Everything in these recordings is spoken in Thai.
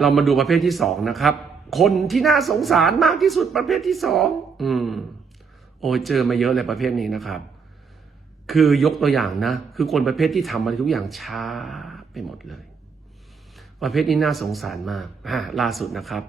เรามาดูประเภทที่สองนะครับ คนที่น่าสงสารมากที่สุดประเภทที่สองอืม โอ้เจอมาเยอะเลยประเภทนี้นะครับ คือยกตัวอย่างนะ คือคนประเภทที่ทำอะไรทุกอย่างช้าไปหมดเลย ประเภทนี้น่าสงสารมากอ่าล่าสุดนะครับ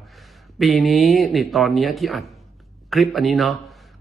ปีนี้นี่ตอนนี้ที่อัดคลิปอันนี้เนาะ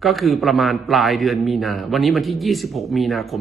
ก็คือประมาณปลายเดือนมีนา วันนี้วันที่ 26 มีนาคม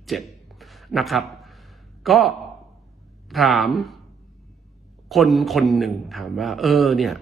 2567 นะครับ ก็ถาม คนคนหนึ่งถามว่า เออเนี่ย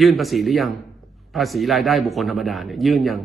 ยื่นภาษีหรือยัง ภาษีรายได้บุคคลธรรมดาเนี่ยยื่นยัง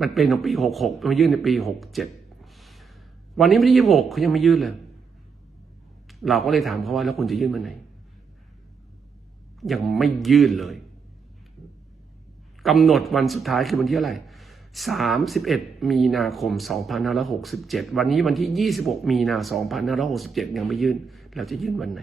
มันเป็นของปีหกหกมายื่นในปีหกเจ็ดวันนี้ไม่ได้ยี่หกเขายังไม่ยื่นเลย เราก็เลยถามเขาว่าแล้วคุณจะยื่นวันไหนยังไม่ยื่นเลยกำหนดวันสุดท้ายคือวันที่อะไรสามสิบเอ็ดมีนาคมสองพันห้าร้อยหกสิบเจ็ดวันนี้วันที่ยี่สิบหกมีนาสองพันห้าร้อยหกสิบเจ็ดยังไม่ยื่น เราจะยื่นวันไหน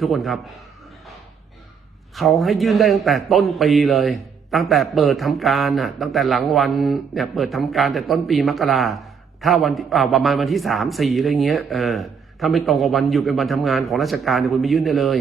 ทุกคนครับ เขาให้ยื่นได้ตั้งแต่ต้นปีเลย ตั้งแต่เปิดทำการน่ะ ตั้งแต่หลังวันเนี่ยเปิดทำการแต่ต้นปีมกราถ้าวันอ่าประมาณวันที่สามสี่อะไรเงี้ยเออถ้าไม่ตรงกับวันหยุดเป็นวันทำงานของราชการเนี่ยคุณไปยื่นได้เลย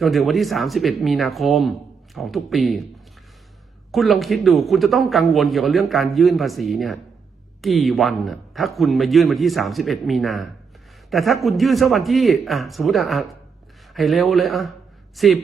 จนถึงวันที่สามสิบเอ็ดมีนาคมของทุกปี คุณลองคิดดูคุณจะต้องกังวลเกี่ยวกับเรื่องการยื่นภาษีเนี่ยกี่วันน่ะถ้าคุณมายื่นวันที่สามสิบเอ็ดมีนา แต่ถ้าคุณยื่นสักวันที่อะสมมติอะอะ ให้เร็วเลยอะสิบ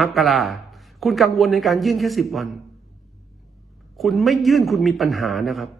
มกราคุณกังวลในการยื่นแค่สิบวัน คุณไม่ยื่นคุณมีปัญหานะครับ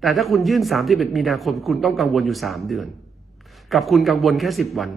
แต่ถ้าคุณยื่นสามที่เอ็ดมีนาคม คุณต้องกังวลอยู่สามเดือน กับคุณกังวลแค่สิบวัน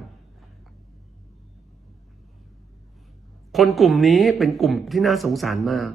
คนกลุ่มนี้เป็นกลุ่มที่น่าสงสารมาก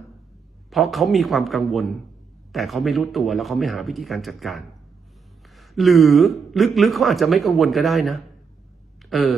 เพราะเขามีความกังวล แต่เขาไม่รู้ตัวแล้วเขาไม่หาวิธีการจัดการ หรือลึกๆเขาอาจจะไม่กังวลก็ได้นะ เออ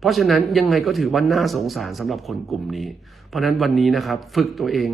เพราะฉะนั้นยังไงก็ถือว่าน่าสงสารสำหรับคนกลุ่มนี้ เพราะฉะนั้นวันนี้นะครับ ฝึกตัวเอง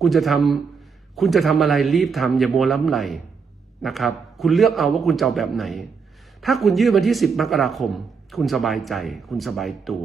คุณจะทำคุณจะทำอะไรรีบทำอย่าโมวล้ำไหลนะครับ คุณเลือกเอาว่าคุณจะเอาแบบไหน ถ้าคุณยื่นวันที่ 10มกราคม คุณสบายใจ คุณสบายตัว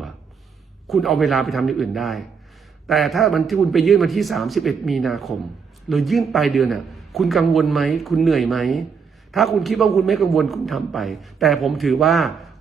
คุณเอาเวลาไปทำอย่างอื่นได้ แต่ถ้ามันที่คุณไปยื่นวันที่ 31 มีนาคม หรือยื่นปลายเดือนน่ะ คุณกังวลไหม คุณเหนื่อยไหม ถ้าคุณคิดว่าคุณไม่กังวลคุณทำไป แต่ผมถือว่า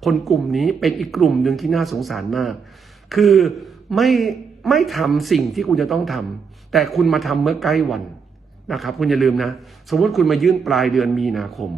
คนกลุ่มนี้เป็นอีกกลุ่มหนึ่งที่น่าสงสารมาก คือไม่ไม่ทำสิ่งที่คุณจะต้องทำแต่คุณมาทำเมื่อใกล้วันนะครับ คุณอย่าลืมนะ สมมติคุณมายื่นปลายเดือนมีนาคม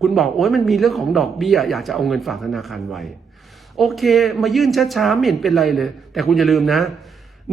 คุณบอกโอ้ยมันมีเรื่องของดอกเบี้ย อยากจะเอาเงินฝากธนาคารไว้โอเค มายื่นช้าๆไม่เห็นเป็นไรเลย แต่คุณอย่าลืมนะ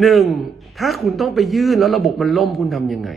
หนึ่งถ้าคุณต้องไปยื่นแล้วระบบมันล่มคุณทำยังไง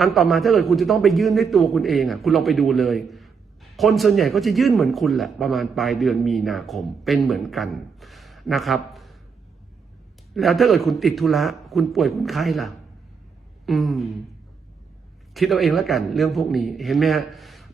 อันต่อมาถ้าเกิดคุณจะต้องไปยื่นด้วยตัวคุณเองอะคุณลองไปดูเลย คนส่วนใหญ่ก็จะยื่นเหมือนคุณแหละ ประมาณปลายเดือนมีนาคมเป็นเหมือนกันนะครับ แล้วถ้าเกิดคุณติดธุระคุณป่วยคุณไข้ล่ะ อืม คิดเอาเองแล้วกัน เรื่องพวกนี้ เห็นไหมฮะ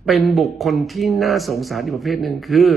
เป็นบุคคลที่น่าสงสารอีกประเภทหนึ่งคือ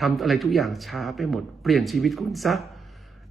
ทำอะไรทุกอย่างช้าไปหมด เปลี่ยนชีวิตคุณซะ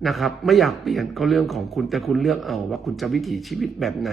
นะครับ ไม่อยากเปลี่ยนก็เรื่องของคุณแต่คุณเลือกเอาว่าคุณจะวิถีชีวิตแบบไหน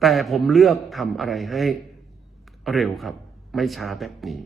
แต่ผมเลือกทำอะไรให้เร็วครับ ไม่ช้าแบบนี้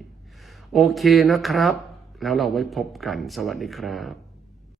โอเคนะครับ แล้วเราไว้พบกันสวัสดีครับ